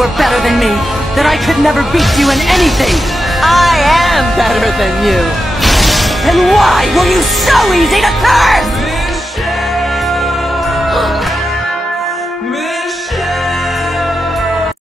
were better than me, that I could never beat you in anything. I am better than you. Then why were you so easy to talk?